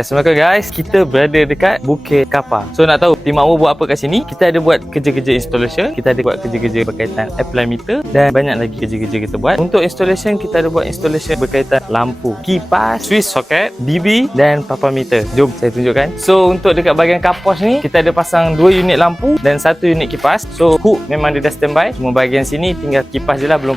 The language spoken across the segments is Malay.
Assalamualaikum guys. Kita berada dekat Bukit Kapar So nak tahu Tim Makmur buat apa kat sini? Kita ada buat kerja-kerja installation. Kita ada buat kerja-kerja berkaitan apply meter Dan banyak lagi kerja-kerja kita buat. Untuk installation Kita ada buat installation berkaitan lampu Kipas Switch socket DB Dan papa meter. Jom saya tunjukkan. So untuk dekat bahagian kapos ni Kita ada pasang 2 unit lampu Dan satu unit kipas. So hook memang dia dah standby. Cuma bahagian sini Tinggal kipas je lah belum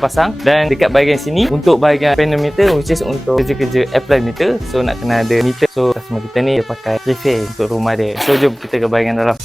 pasang. Dan dekat bahagian sini Untuk bahagian panel meter Which is untuk kerja-kerja apply meter So nak kena ada meter. So customer kita ni dia pakai phase untuk rumah dia. So jom kita ke bahagian dalam.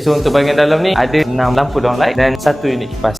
So untuk bahagian dalam ni ada 6 lampu downlight dan satu unit kipas.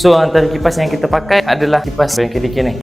So antara kipas yang kita pakai adalah kipas brand KDK ni.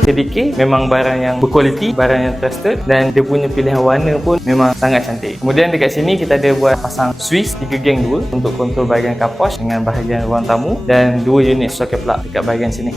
KDK memang barang yang berkualiti, barang yang trusted dan dia punya pilihan warna pun memang sangat cantik. Kemudian dekat sini kita ada buat pasang switch 3 geng 2 untuk kontrol bahagian kapos dengan bahagian ruang tamu dan 2 unit socket plug dekat bahagian sini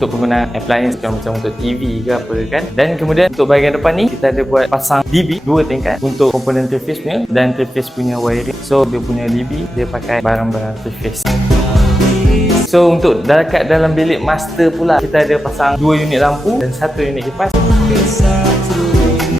untuk penggunaan appliance macam untuk TV ke apa kan dan kemudian untuk bahagian depan ni kita ada buat pasang DB dua tingkat untuk komponen 3 phase punya dan 3 phase punya wiring so dia punya DB dia pakai barang-barang 3 phase So untuk dekat dalam bilik master pula kita ada pasang dua unit lampu dan satu unit kipas.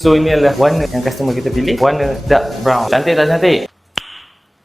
So ini adalah warna yang customer kita pilih, warna dark brown. Cantik tak cantik?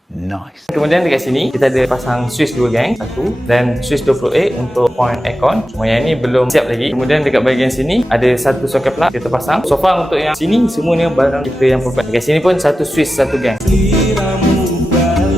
Nice. Kemudian dekat sini kita ada pasang switch 2 gang satu dan switch 28 untuk point aircon. Cuma yang ni belum siap lagi. Kemudian dekat bahagian sini ada satu socket plug kita pasang. So far untuk yang sini semuanya barang kita yang perempuan. Dekat sini pun satu switch satu gang.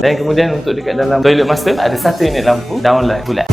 Dan kemudian untuk dekat dalam toilet master ada satu unit lampu downlight bulat.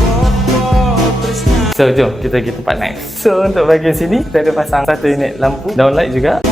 So jom kita pergi tempat next. So untuk bahagian sini kita ada pasang satu unit lampu downlight juga.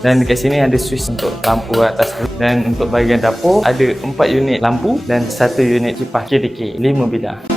Dan dekat sini ada switch untuk lampu atas tu. Dan untuk bahagian dapur ada 4 unit lampu dan 1 unit kipas KDK 5 bidang.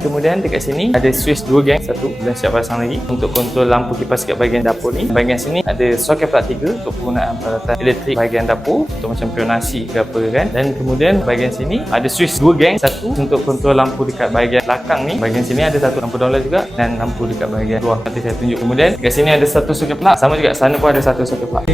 Kemudian dekat sini ada switch 2 gang satu dan siap pasang lagi untuk kontrol lampu kipas kat bahagian dapur ni. Bahagian sini ada soket plug 3 untuk penggunaan peralatan elektrik bahagian dapur untuk macam pion nasi ke apa kan. Dan kemudian bahagian sini ada switch 2 gang satu untuk kontrol lampu dekat bahagian belakang ni. Bahagian sini ada satu lampu downlight juga dan lampu dekat bahagian luar. Nanti saya tunjuk. Kemudian dekat sini ada satu soket plug. Sama juga sana pun ada satu soket plug.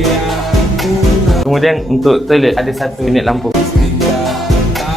Kemudian untuk toilet ada satu unit lampu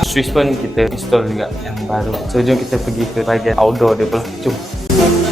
switch pun kita install juga yang baru. So jom kita pergi ke bahagian outdoor dia pula. Jom.